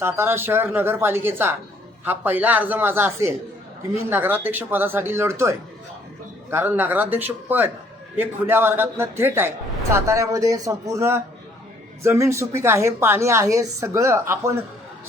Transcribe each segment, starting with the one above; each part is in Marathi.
सातारा शहर नगरपालिकेचा हा पहिला अर्ज माझा असेल की मी नगराध्यक्ष पदासाठी लढतोय. कारण नगराध्यक्ष पद हे खुल्या वर्गातनं थेट आहे. साताऱ्यामध्ये संपूर्ण जमीन सुपीक आहे पाणी आहे सगळं आपण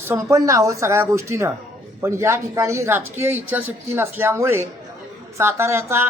संपन्न आहोत सगळ्या गोष्टीनं. पण या ठिकाणी राजकीय इच्छाशक्ती नसल्यामुळे साताऱ्याचा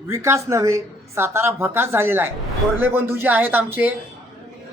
विकास नव्हे सातारा भकास झालेला आहे. कोरले बंधू जे आहेत आमचे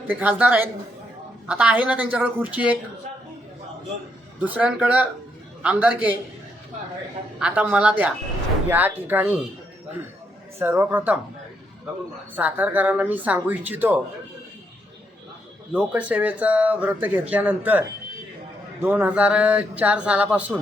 ते खासदार आहेत. आता आहे ना त्यांच्याकडे खुर्ची एक. दुसऱ्यांकडं आमदारके आता मला द्या. या ठिकाणी सर्वप्रथम सातारकरांना मी सांगू इच्छितो लोकसेवेचं व्रत घेतल्यानंतर दोन हजार चार सालापासून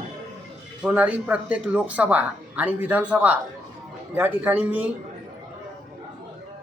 होणारी प्रत्येक लोकसभा आणि विधानसभा या ठिकाणी मी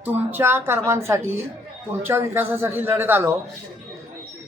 तुमच्या कर्मांसाठी तुमच्या विकासासाठी लढत आलो.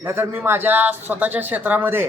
नाहीतर मी माझ्या स्वतःच्या क्षेत्रामध्ये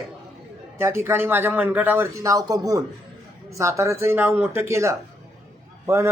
त्या ठिकाणी माझ्या मनगटावरती नाव कमवून साताऱ्याचंही नाव मोठं केलं. पण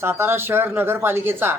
सातारा शहर नगरपालिकेचा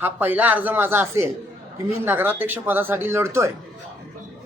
हा पहिला अर्ज माझा असेल की मी नगराध्यक्ष पदासाठी आहे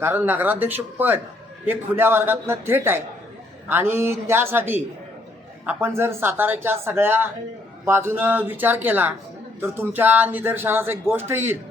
कारण नगराध्यक्ष पद हे खुल्या वर्गातनं थेट आहे. आणि त्यासाठी आपण जर साताऱ्याच्या सगळ्या बाजूनं विचार केला तर तुमच्या निदर्शनास एक गोष्ट येईल.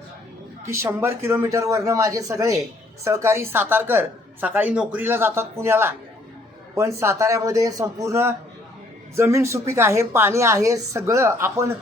की शंभर किलोमीटरवरनं माझे सगळे सहकारी सातारकर सकाळी नोकरीला जातात पुण्याला. पण साताऱ्यामध्ये संपूर्ण जमीन सुपीक आहे पाणी आहे सगळं आपण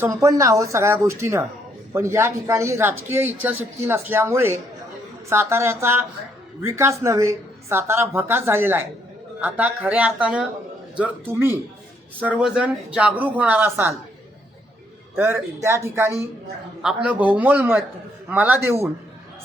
संपन्न आहोत सगळ्या गोष्टीनं. पण या ठिकाणी राजकीय इच्छाशक्ती नसल्यामुळे साताऱ्याचा विकास नव्हे सातारा भकास झालेला आहे. आता खऱ्या अर्थानं जर तुम्ही सर्वजण जागरूक होणार असाल तर त्या ठिकाणी आपलं बहुमोल मत मला देऊन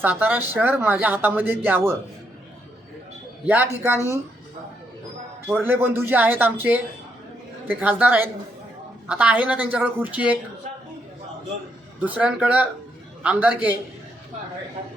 सातारा शहर माझ्या हातामध्ये द्यावं. या ठिकाणी थोरले बंधू जे आहेत आमचे ते खासदार आहेत. आता आहे ना त्यांच्याकडं खुर्ची एक. दुसऱ्यांकडं आमदारके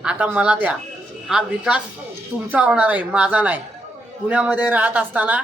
आता मला द्या. हा विकास तुमचा होणार आहे माझा नाही. पुण्यामध्ये राहत असताना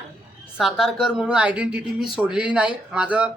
सातारकर म्हणून आयडेंटिटी मी सोडलेली नाही. माझं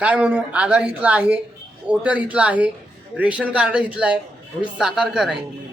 काय म्हणू? आधार इथला आहे वोटर इथला आहे रेशन कार्ड इथलं आहे. मी सातारकर आहे.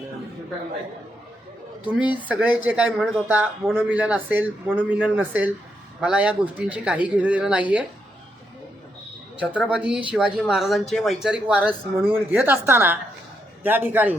तुम्ही सगळे जे काय म्हणत होता मोनोमिलन असेल मोनोमिनल नसेल मला या गोष्टींची काही घेणं देणं नाही आहे छत्रपती शिवाजी महाराजांचे वैचारिक वारस म्हणून घेत असताना त्या ठिकाणी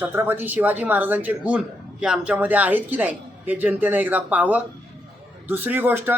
छत्रपती शिवाजी महाराजांचे गुण हे आमच्यामध्ये आहेत की नाही हे जनतेनं एकदा पाहावं. दुसरी गोष्ट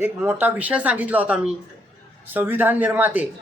एक मोठा विषय सांगितला होता मी. संविधान निर्माते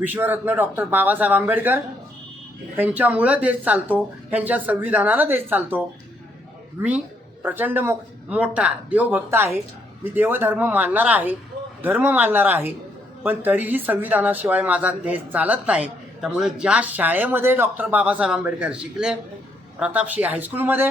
विश्वरत्न डॉक्टर बाबासाहेब आंबेडकर ह्यांच्यामुळं देश चालतो ह्यांच्या संविधानानं देश चालतो. मी प्रचंड मो मोठा देवभक्त आहे. मी देवधर्म मानणारा आहे धर्म मानणारा आहे पण तरीही संविधानाशिवाय माझा देश चालत नाही. त्यामुळे ज्या शाळेमध्ये डॉक्टर बाबासाहेब आंबेडकर शिकले प्रतापशी हायस्कूलमध्ये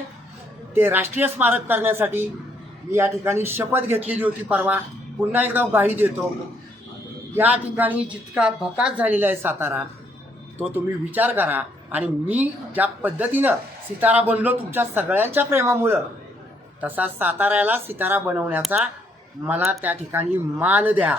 ते राष्ट्रीय स्मारक करण्यासाठी मी या ठिकाणी शपथ घेतलेली होती परवा. पुन्हा एकदा गाडी देतो. या ठिकाणी जितका भकास झालेला आहे सातारा तो तुम्ही विचार करा. आणि मी ज्या पद्धतीनं सितारा बनलो तुमच्या सगळ्यांच्या प्रेमामुळं तसा साताऱ्याला सितारा बनवण्याचा मला त्या ठिकाणी मान द्या.